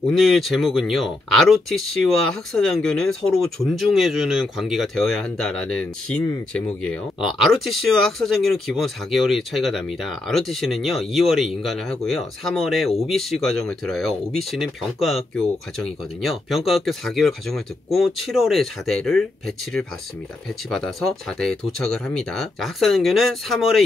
오늘 제목은요 ROTC와 학사장교는 서로 존중해주는 관계가 되어야 한다라는 긴 제목이에요. 어, ROTC와 학사장교는 기본 4개월이 차이가 납니다. ROTC는요 2월에 인간을 하고요 3월에 OBC 과정을 들어요. OBC는 병과학교 과정이거든요. 병과학교 4개월 과정을 듣고 7월에 자대를 배치를 받습니다. 배치받아서 자대에 도착을 합니다. 자, 학사장교는 3월에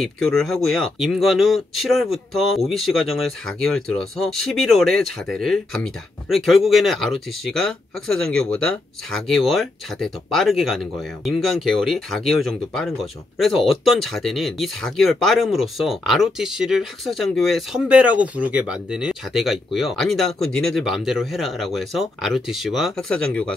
입교를 하고요 임관 후 7월부터 OBC 과정을 4개월 들어서 11월에 자대를 갑니다 결국에는 ROTC가 학사장교보다 4개월 자대 더 빠르게 가는 거예요. 인간 계열이 4개월 정도 빠른 거죠. 그래서 어떤 자대는 이 4개월 빠름으로써 ROTC를 학사장교의 선배라고 부르게 만드는 자대가 있고요. 아니다. 그건 니네들 마음대로 해라 라고 해서 ROTC와 학사장교가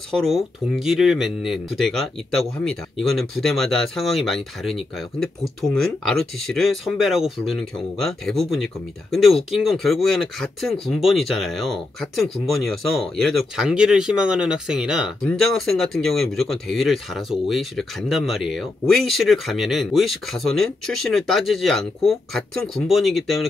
서로 동기를 맺는 부대가 있다고 합니다. 이거는 부대마다 상황이 많이 다르니까요. 근데 보통은 ROTC를 선배라고 부르는 경우가 대부분일 겁니다. 근데 웃긴 건 결국에는 같은 군번이잖아요. 같은 군 번이어서 예를 들어 장기를 희망하는 학생이나 문장 학생 같은 경우에 무조건 대위를 달아서 OAC를 간단 말이에요. OAC를 가면은 OAC 가서는 출신을 따지지 않고 같은 군번이기 때문에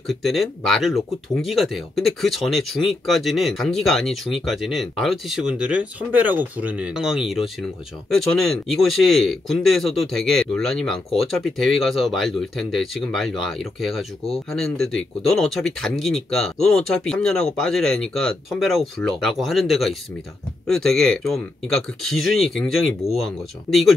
그때는 말을 놓고 동기가 돼요. 근데 그 전에 중2까지는 단기가 아닌 중2까지는 ROTC 분들을 선배라고 부르는 상황이 이루어지는 거죠. 그래서 저는 이것이 군대에서도 되게 논란이 많고 어차피 대위 가서 말 놓을 텐데 지금 말 놔 이렇게 해가지고 하는 데도 있고 넌 어차피 단기니까 넌 어차피 3년하고 빠지래니까 선배라고 불러. 라고 하는 데가 있습니다. 그래서 되게 좀 그러니까 그 기준이 굉장히 모호한 거죠. 근데 이걸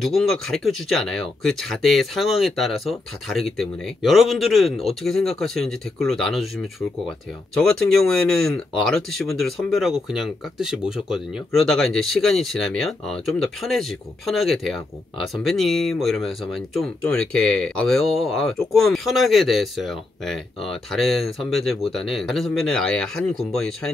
누군가 가르쳐 주지 않아요. 그 자대의 상황에 따라서 다 다르기 때문에. 여러분들은 어떻게 생각하시는지 댓글로 나눠주시면 좋을 것 같아요. 저 같은 경우에는 어, ROTC 분들을 선배라고 그냥 깍듯이 모셨거든요. 그러다가 이제 시간이 지나면 어, 좀 더 편해지고 편하게 대하고 아 선배님 뭐 이러면서만 좀좀 이렇게 아 왜요? 아 조금 편하게 대했어요. 네. 어, 다른 선배들보다는 다른 선배는 아예 한 군번이 차이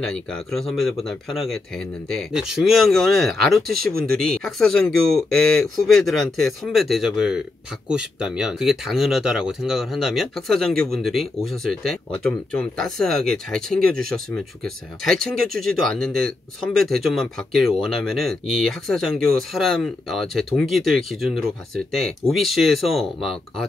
나니까 그런 선배 들보다는 편하게 대했는데 근데 중요한 거는 ROTC 분들이 학사장교의 후배들한테 선배 대접을 받고 싶다면 그게 당연하다라고 생각을 한다면 학사장교 분들이 오셨을 때 좀좀 어, 좀 따스하게 잘 챙겨주셨으면 좋겠어요. 잘 챙겨주지도 않는데 선배 대접만 받기를 원하면은 이 학사장교 사람 어, 제 동기들 기준으로 봤을 때 OBC에서 막 아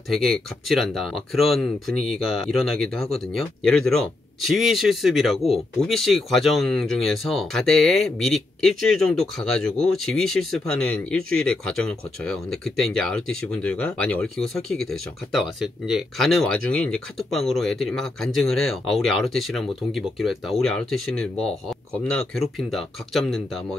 되게 갑질한다. 막 그런 분위기가 일어나기도 하거든요. 예를 들어 지휘 실습이라고 OBC 과정 중에서 가대에 미리 일주일 정도 가가지고 지휘 실습하는 일주일의 과정을 거쳐요. 근데 그때 이제 ROTC 분들과 많이 얽히고 설키게 되죠. 갔다 왔을 이제 가는 와중에 이제 카톡방으로 애들이 막 간증을 해요. 아 우리 ROTC랑 뭐 동기 먹기로 했다. 우리 ROTC는 뭐 어, 겁나 괴롭힌다, 각 잡는다, 뭐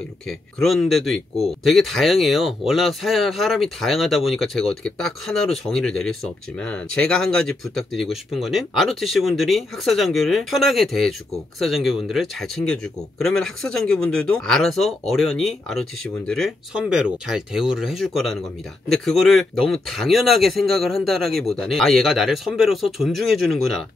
이렇게 그런 데도 있고 되게 다양해요. 워낙 사람이 다양하다 보니까 제가 어떻게 딱 하나로 정의를 내릴 수 없지만 제가 한 가지 부탁드리고 싶은 거는 ROTC 분들이 학사 장교를 편하게 대해주고 학사장교분들을 잘 챙겨주고 그러면 학사장교분들도 알아서 어련히 ROTC 분들을 선배로 잘 대우를 해줄 거라는 겁니다. 근데 그거를 너무 당연하게 생각을 한다라기보다는 아 얘가 나를 선배로서 존중해주는구나.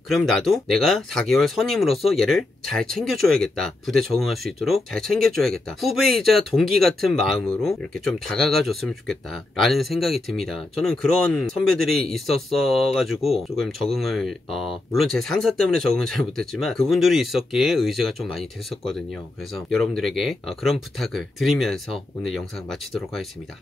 그럼 나도 내가 4개월 선임으로서 얘를 잘 챙겨줘야겠다. 부대 적응할 수 있도록 잘 챙겨줘야겠다. 후배이자 동기 같은 마음으로 이렇게 좀 다가가 줬으면 좋겠다 라는 생각이 듭니다. 저는 그런 선배들이 있었어 가지고 조금 적응을 어 물론 제 상사 때문에 적응을 잘 못했 못했지만 그분들이 있었기에 의지가 좀 많이 됐었거든요. 그래서 여러분들에게 어, 그런 부탁을 드리면서 오늘 영상 마치도록 하겠습니다.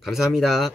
감사합니다